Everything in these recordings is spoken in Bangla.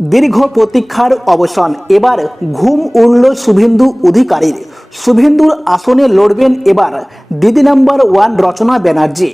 দীর্ঘ প্রতীক্ষার অবসান। এবার ঘুম উড়ল শুভেন্দু অধিকারীর। শুভেন্দুর আসনে লড়বেন এবার দিদি নাম্বার ওয়ান রচনা ব্যানার্জি।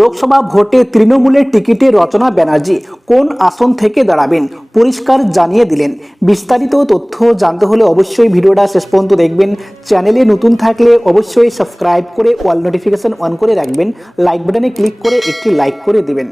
লোকসভা ভোটে তৃণমূলের টিকিটে রচনা ব্যানার্জি কোন আসন থেকে দাঁড়াবেন পরিষ্কার জানিয়ে দিলেন। বিস্তারিত তথ্য জানতে হলে অবশ্যই ভিডিওটা শেষ পর্যন্ত দেখবেন। চ্যানেলে নতুন থাকলে অবশ্যই সাবস্ক্রাইব করে অল নোটিফিকেশন অন করে রাখবেন। লাইক বাটনে ক্লিক করে একটি লাইক করে দিবেন।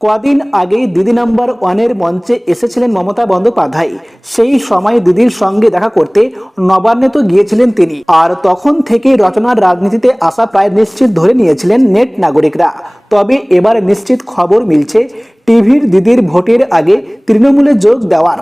কদিন আগেই দিদি নাম্বার ওয়ানের মঞ্চে এসেছিলেন মমতা বন্দ্যোপাধ্যায়। সেই সময় দিদির সঙ্গে দেখা করতে নবান্নে তো গিয়েছিলেন তিনি। আর তখন থেকেই রচনার রাজনীতিতে আসা প্রায় নিশ্চিত ধরে নিয়েছিলেন নেট নাগরিকরা। তবে এবার নিশ্চিত খবর মিলছে, টিভির দিদির ভোটের আগে তৃণমূলে যোগ দেওয়ার।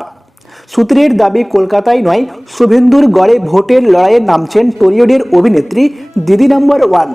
সূত্রের দাবি, কলকাতায় নয়, শুভেন্দুর গড়ে ভোটের লড়াইয়ে নামছেন টলিউডের অভিনেত্রী দিদি নাম্বার ওয়ান।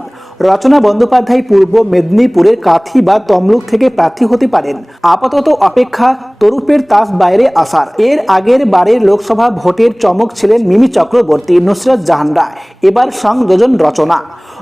রচনা বন্দ্যোপাধ্যায় পূর্ব মেদিনীপুরের কাথি বা তমলুক থেকে প্রার্থী হতে পারেন। আপাতত অপেক্ষা তরুপের তাস বাইরে আসার। এর আগের বারের লোকসভা ভোটের চমক ছিলেন মিমি চক্রবর্তী, নুসরত জাহানরা। এবার সংযোজন রচনা।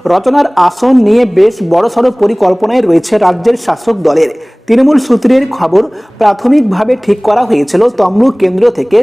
রচনার আসন নিয়ে বেশ বড়সড় পরিকল্পনায় রয়েছে রাজ্যের শাসক দলের। তৃণমূল সূত্রের খবর, প্রাথমিকভাবে ঠিক করা হয়েছিল তমলুক কেন্দ্র থেকে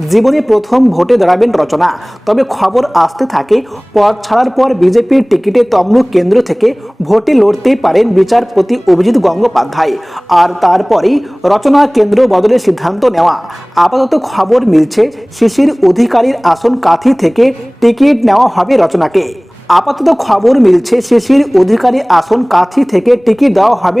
জীবনে প্রথম ভোটে দাঁড়াবেন রচনা। তবে খবর আসতে থাকে পদ ছাড়ার পর বিজেপির টিকিটে তমলুক কেন্দ্র থেকে ভোটে লড়তেই পারেন বিচারপতি অভিজিৎ গঙ্গোপাধ্যায়। আর তারপরেই রচনা কেন্দ্র বদলের সিদ্ধান্ত নেওয়া। আপাতত খবর মিলছে, শিশির অধিকারীর আসন কাথি থেকে টিকিট নেওয়া হবে রচনাকে। আপাতত খবর মিলছে শিশির অধিকারী আসন কাথি থেকে টিকিট দেওয়া হবে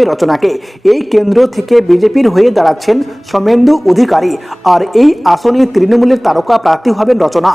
রচনাকে। এই কেন্দ্র থেকে বিজেপির হয়ে দাঁড়াচ্ছেন সোমেন্দু অধিকারী। আর এই আসনে তৃণমূলের তারকা প্রার্থী হবেন রচনা।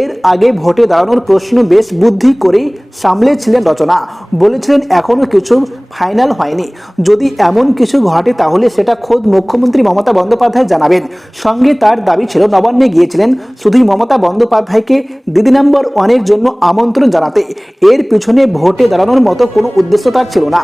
এর আগে ভোটে দাঁড়ানোর প্রশ্ন বেশ বুদ্ধি করেই সামলেছিলেন রচনা। বলেছিলেন এখনও কিছু ফাইনাল হয়নি। যদি এমন কিছু ঘটে তাহলে সেটা খোদ মুখ্যমন্ত্রী মমতা বন্দ্যোপাধ্যায় জানাবেন। সঙ্গে তার দাবি ছিল, নবান্নে গিয়েছিলেন শুধুই মমতা বন্দ্যোপাধ্যায়কে দিদি নম্বর ওয়ানের জন্য আমন্ত্রণ জানাতে। এর পিছনে ভোটে দাঁড়ানোর মতো কোনো উদ্দেশ্য তার ছিল না।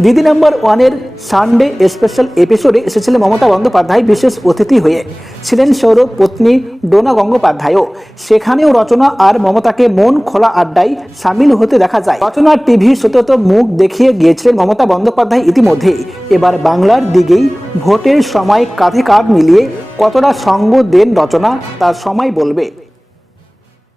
দিদি নাম্বার ওয়ানের সানডে স্পেশাল এপিসোডে এসেছিলেন মমতা বন্দ্যোপাধ্যায়, বিশেষ অতিথি হয়ে। ছিলেন সৌরভ, পত্নী ডোনা গঙ্গোপাধ্যায়ও। সেখানেও রচনা আর মমতাকে মন খোলা আড্ডায় সামিল হতে দেখা যায়। রচনা টিভি সতত মুখ দেখিয়ে গিয়েছিলেন মমতা বন্দ্যোপাধ্যায় ইতিমধ্যেই। এবার বাংলার দিকেই ভোটের সময় কাঁধে কাঁধ মিলিয়ে কতটা সঙ্গ দেন রচনা, তার সময় বলবে।